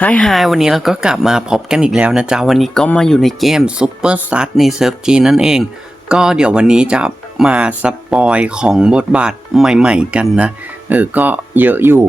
ไฮไฮวันนี้เราก็กลับมาพบกันอีกแล้วนะจ๊ะ วันนี้ก็มาอยู่ในเกม Super s a t ในเซิร์ฟจีนนั่นเอง ก็เดี๋ยววันนี้จะมาสปอยของบทบาทใหม่ๆกันนะ เออ ก็เยอะอยู่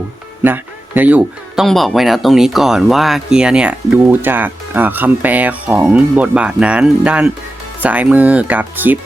นะเยอะอยู่ ต้องบอกไว้นะตรงนี้ก่อนว่าเกียร์เนี่ย ดูจากคำแปลของบทบาทนั้น ด้านซ้ายมือกับคลิป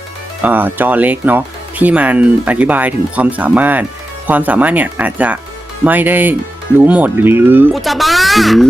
อจอเล็กเนาะที่มันอธิบายถึงความสามารถ ความสามารถเนี่ยอาจจะไม่ได้ รู้หมดหรือ กูจะบ้า หรือ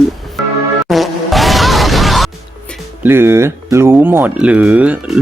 หรือรู้หมดหรือ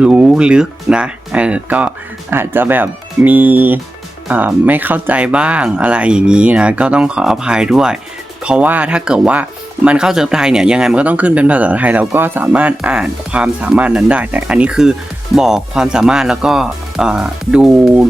รู้ลึกนะเออก็อาจจะแบบมีอ่าไม่เข้าใจบ้างอะไรอย่างนี้นะ ก็ต้องขออภัยด้วย เพราะว่าถ้าเกิดว่ามันเข้าเซิร์ฟไทยเนี่ยยังไงมันก็ต้องขึ้นเป็นภาษาไทยเราก็สามารถอ่านความสามารถนั้นได้ แต่อันนี้คือบอกความสามารถแล้วก็ดู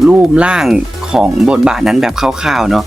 รูปร่างของบทบาทนั้นแบบคร่าวๆเนาะ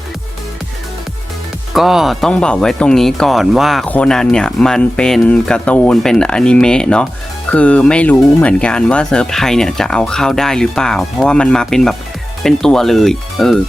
ก็ต้องบอกไว้ตรงนี้ก่อนว่าโคนันเนี่ย มันเป็นการ์ตูนเป็นอนิเมะเนาะคือไม่รู้เหมือนกันว่าเซิร์ฟไทยเนี่ยจะเอาเข้าได้หรือเปล่า เพราะว่ามันมาเป็นแบบเป็นตัวเลย เออ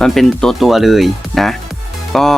มันเป็นตัวตัวเลยนะ ก็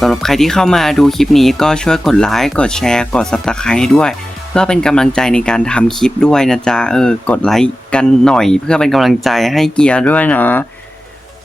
สำหรับใครที่เข้ามาดูคลิปนี้ก็ช่วยกดไลค์กดแชร์กด subscribe ให้ด้วย เพื่อเป็นกำลังใจในการทำคลิปด้วยนะจ๊ะเออกดไลค์กันหน่อย เพื่อเป็นกำลังใจให้เกียร์ด้วยนะ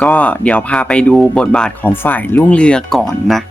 ก็เดี๋ยวพาไปดูบทบาทของฝ่ายลุ่งเรือก่อนนะ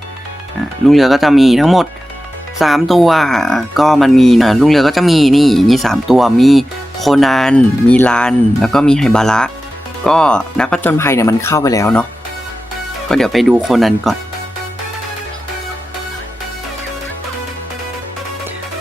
ลุ่งเรือก็จะมีทั้งหมด 3 ตัวอะก็มันมีอ่าลุ่งเรือก็จะมีนี่มี 3 ตัวมีโคนันมีลัน แล้วก็มีไฮบาระก็นักผจญภัยเนี่ยมันเข้าไปแล้วเนาะก็เดี๋ยวไปดูโคนันก่อน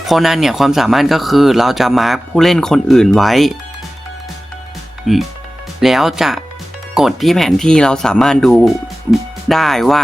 โคนันเนี่ยความสามารถก็คือเราจะมาร์คผู้เล่นคนอื่นไว้ แล้วจะ กดที่แผนที่เราสามารถดูได้ว่า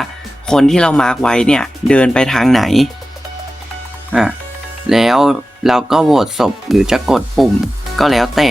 คนที่เรามาร์คไว้เนี่ยเดินไปทางไหนอะแล้วเราก็โหวตศพหรือจะกดปุ่มก็แล้วแต่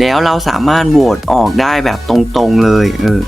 แล้วเราสามารถโหวตออกได้แบบตรงๆเลยเออ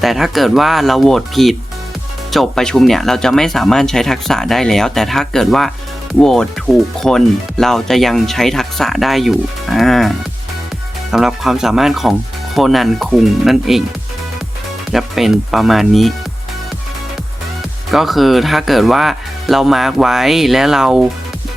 แต่ถ้าเกิดว่าเราโหวตผิดจบประชุมเนี่ยเราจะไม่สามารถใช้ทักษะได้แล้ว แต่ถ้าเกิดว่าโหวตถูกคนเราจะยังใช้ทักษะได้อยู่อ่าสำหรับความสามารถของ นันคุงนั่นเอง จะเป็นประมาณนี้ ก็คือถ้าเกิดว่าเรามาร์กไว้และเรา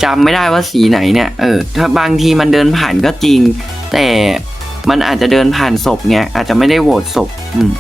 จำไม่ได้ว่าสีไหนเนี่ย เออ ถ้าบางทีมันเดินผ่านก็จริง แต่มันอาจจะเดินผ่านศพไงอาจจะไม่ได้โหวตศพอืม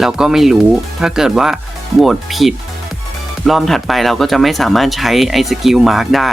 เราก็ไม่รู้ ถ้าเกิดว่าโหวตผิด รอบถัดไปเราก็จะไม่สามารถใช้ไอสกิลมาร์กได้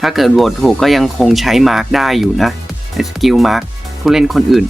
ถ้าเกิดโหวตถูกก็ยังคงใช้มาร์กได้อยู่นะไอสกิลมาร์กผู้เล่นคนอื่น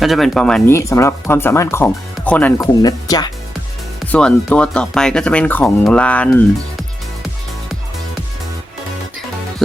ก็จะเป็นประมาณนี้สำหรับความสามารถของโคนันคุงนะจ๊ะ ส่วนตัวต่อไปก็จะเป็นของลัน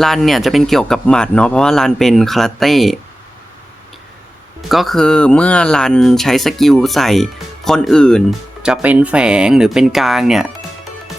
ลันเนี่ยจะเป็นเกี่ยวกับหมัดเนาะเพราะว่าลันเป็นคาราเต้ก็คือเมื่อลันใช้สกิลใส่คนอื่นจะเป็นแฝงหรือเป็นกลางเนี่ย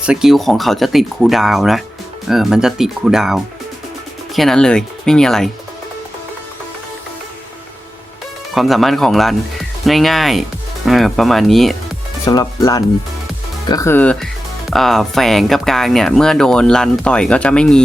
สกิลของเขาจะติดคูดาวนะ เออ มันจะติดคูดาว แค่นั้นเลย ไม่มีอะไร ความสามารถของรันง่ายๆประมาณนี้สำหรับรันก็คืออแฝงกับกลางเนี่ย เมื่อโดนรันต่อยก็จะไม่มี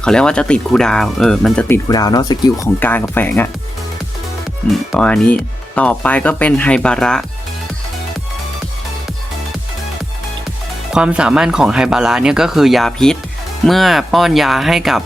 เขาเรียกว่าจะติดคูดาวเออมันจะติดคูดาวน์เนาะสกิลของกลางกับแฝงอะ่ะประมาณนี้ต่อไปก็เป็นไฮบาระ ความสามารถของไฮบาระเนี่ยก็คือยาพิษ เมื่อป้อนยาให้กับ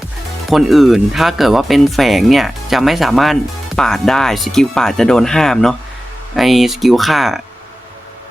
คนอื่น ถ้าเกิดว่าเป็นแฝงเนี่ยจะไม่สามารถ ปาดได้สกิลปาดจะโดนห้ามเนาะไอสกิลฆ่า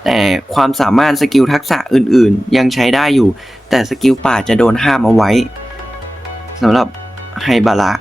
แต่ความสามารถสกิลทักษะอื่นๆ ยังใช้ได้อยู่ แต่สกิลปาดจะโดนห้ามเอาไว้สำหรับไฮบาระ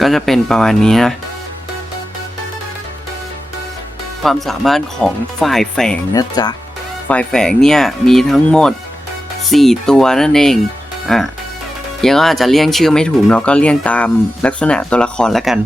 ก็จะเป็นประมาณนี้นะความสามารถของฝ่ายแฝงนะจ๊ะ ฝ่ายแฝงเนี่ยมีทั้งหมด 4 ตัวนั่นเอง อะ ยังอาจจะเรียงชื่อไม่ถูกเนาะก็เรียงตามลักษณะตัวละครแล้วกัน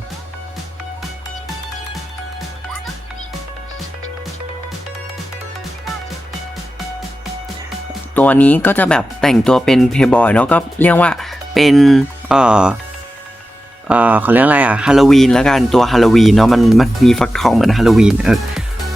ตัวนี้ก็จะแบบแต่งตัวเป็นเพย์บอยเนาะก็เรียกว่าเป็นเออเออเขาเรียกอะไรอะฮาโลวีนแล้วกันตัวฮาโลวีนเนาะมันมันมีฟักทองเหมือนฮาโลวีนเออ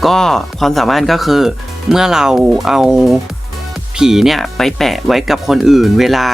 ก็ความสามารถก็คือเมื่อเราเอาผีเนี่ยไปแปะไว้กับคนอื่น เวลา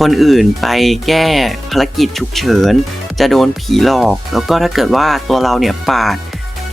คนอื่นไปแก้ภารกิจฉุกเฉิน จะโดนผีหลอก แล้วก็ถ้าเกิดว่าตัวเราเนี่ยปาด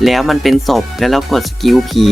แล้วมันเป็นศพแล้วเรากดสกิลผี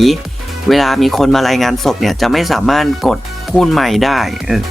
เวลามีคนมารายงานศพเนี่ยจะไม่สามารถกดพูดใหม่ได้เออ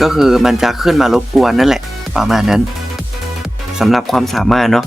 ก็คือมันจะขึ้นมารบกวนนั่นแหละประมาณนั้นสำหรับความสามารถเนาะ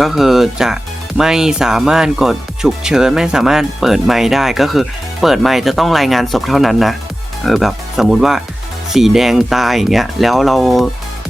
ก็คือจะไม่สามารถกดฉุกเฉินไม่สามารถเปิดไมค์ได้ก็คือ เปิดไมค์จะต้องรายงานศพเท่านั้นนะเออแบบสมมุติว่า สีแดงตายอย่างเงี้ยแล้วเรา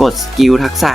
กดสกิลทักษะ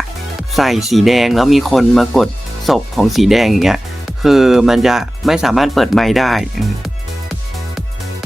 ใส่สีแดงแล้วมีคนมากดศพของสีแดงอย่างเงี้ยคือมันจะไม่สามารถเปิดไมค์ได้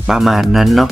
ประมาณนั้นเนาะ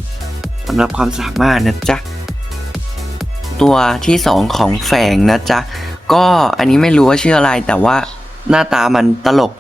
สำหรับความสามารถนะจ๊ะ ตัวที่สองของแฝงนะจ๊ะ ก็อันนี้ไม่รู้ว่าชื่ออะไรแต่ว่าหน้าตามันตลก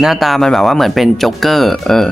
หน้าตามันแบบว่าเหมือนเป็นโจ๊กเกอร์ เออ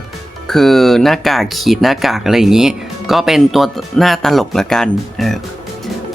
คือหน้ากากขีดหน้ากากอะไรอย่างนี้ ก็เป็นตัวหน้าตลกละกัน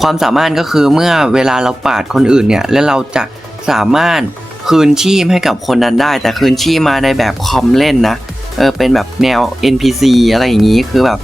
ความสามารถก็คือเมื่อเวลาเราปาดคนอื่นเนี่ยแล้วเราจะสามารถคืนชีพให้กับคนนั้นได้ แต่คืนชีพมาในแบบคอมเล่นนะเออเป็นแบบแนว NPC อะไรอย่างนี้คือแบบ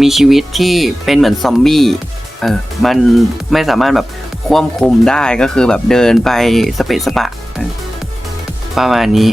มีชีวิตที่เป็นเหมือนซอมบี้เออมันไม่สามารถแบบควบคุมได้ก็คือแบบเดินไปสเปะสปะ ประมาณนี้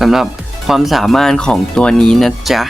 สำหรับความสามารถของตัวนี้นะจ๊ะ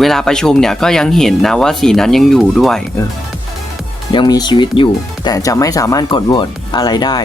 เวลาประชุมเนี่ยก็ยังเห็นนะว่าสีนั้นยังอยู่ด้วยเออยังมีชีวิตอยู่ แต่จะไม่สามารถกดโหวตอะไรได้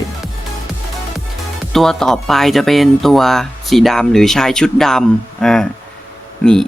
ตัวต่อไปจะเป็นตัวสีดำหรือชายชุดดำอ่านี่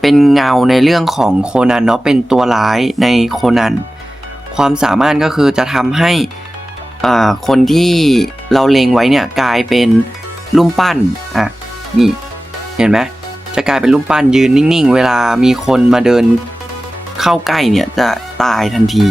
เป็นเงาในเรื่องของโคนันเนาะเป็นตัวร้ายในโคนันความสามารถก็คือจะทำให้อ่าคนที่เราเลงไว้เนี่ยกลายเป็นรูปปั้นอะนี่เห็นไหม จะกลายเป็นรูปปั้นยืนนิ่ง ๆ เวลามีคนมาเดินเข้าใกล้เนี่ยจะตายทันที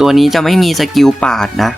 ตัวนี้จะไม่มีสกิลปาดนะ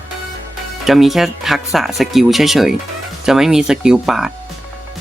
จะมีแค่ทักษะสกิลเฉยๆ จะไม่มีสกิลปาด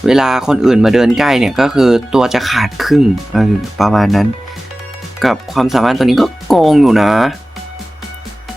เวลาคนอื่นมาเดินใกล้เนี่ยก็คือตัวจะขาดครึ่งออประมาณนั้น กับความสามารถตัวนี้ก็โกงอยู่นะ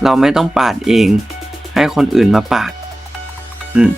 เราไม่ต้องปาดเอง ให้คนอื่นมาปาด อืม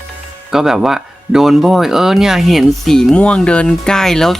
ก็แบบว่า โดนบ่อยเออเนี่ยเห็นสีม่วงเดินใกล้แล้ว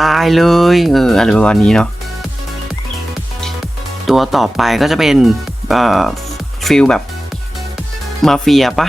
ตายเลย เอออะไรประมาณนี้เนาะตัวต่อไปก็จะเป็นเอ่อฟิลแบบมาเฟียปะ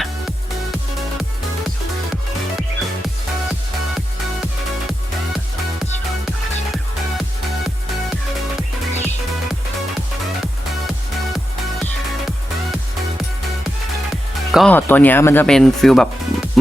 ก็ตัวเนี้ยมันจะเป็นฟิลแบบ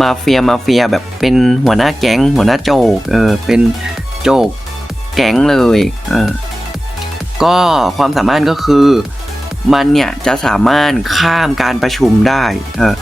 มาเฟียมาเฟียแบบเป็นหัวหน้าแก๊ง หัวหน้าโจกเออเป็นโจกแก๊งเลยเออก็ความสามารถก็คือมันเนี่ยจะสามารถข้ามการประชุมได้เออ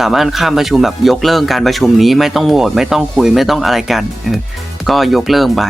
สามารถข้ามประชุมแบบยกเลิกการประชุมนี้ไม่ต้องโหวตไม่ต้องคุยไม่ต้องอะไรกันเออก็ยกเลิกไป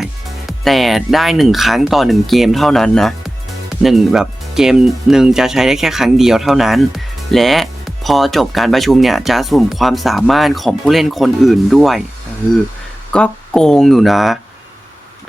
แต่ได้หนึ่งครั้งต่อหนึ่งเกมเท่านั้นนะหนึ่งแบบเกมหนึ่งจะใช้ได้แค่ครั้งเดียวเท่านั้น และ พอจบการประชุมเนี่ยจะสุ่มความสามารถของผู้เล่นคนอื่นด้วยเออก็โกงอยู่นะ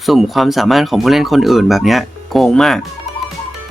สุ่มความสามารถของผู้เล่นคนอื่นแบบเนี้ยโกงมาก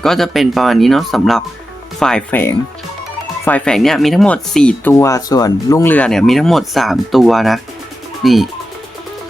ก็จะเป็นประมาณนี้เนาะสำหรับฝ่ายแฝง ฝ่ายแฝงเนี่ยมีทั้งหมด 4 ตัวส่วนลุงเรือเนี่ยมีทั้งหมด 3 ตัวนะ นี่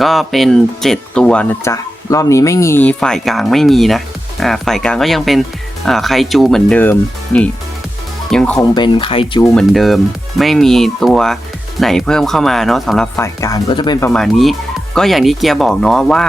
ก็เป็น 7 ตัวนะจ๊ะรอบนี้ไม่มีฝ่ายกลางไม่มีนะอ่าฝ่ายกลางก็ยังเป็นอ่าไคจูเหมือนเดิมนี่ ยังคงเป็นไคจูเหมือนเดิม ไม่มีตัวไหนเพิ่มเข้ามาเนาะสำหรับฝ่ายกลางก็จะเป็นประมาณนี้ ก็อย่างที่เกียร์บอกเนาะว่า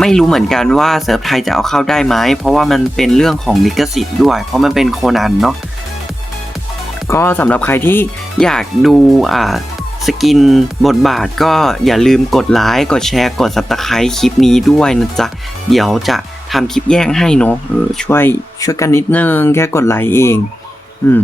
ไม่รู้เหมือนกันว่าเซิร์ฟไทยจะเอาเข้าได้ไหมเพราะว่ามันเป็นเรื่องของลิขสิทธิ์ด้วย เพราะมันเป็นโคนันเนาะก็สำหรับใครที่อยากดูอ่าสกินบทบาทก็อย่าลืมกดไลค์กดแชร์กด subscribe คลิปนี้ด้วยนะจ๊ะ เดี๋ยวจะทำคลิปแยกให้เนาะช่วยช่วยกันนิดนึงแค่กดไลค์เอง อืม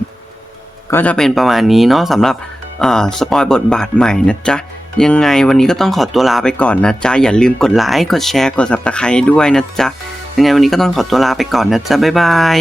ก็จะเป็นประมาณนี้เนาะสำหรับเอ่อสปอยบทบาทใหม่นะจ๊ะ ยังไงวันนี้ก็ต้องขอตัวลาไปก่อนนะจ๊ะ อย่าลืมกดไลค์ กดแชร์ กดซับสไครต์ด้วยนะจ๊ะ ยังไงวันนี้ก็ต้องขอตัวลาไปก่อนนะจ๊ะ บ๊ายบาย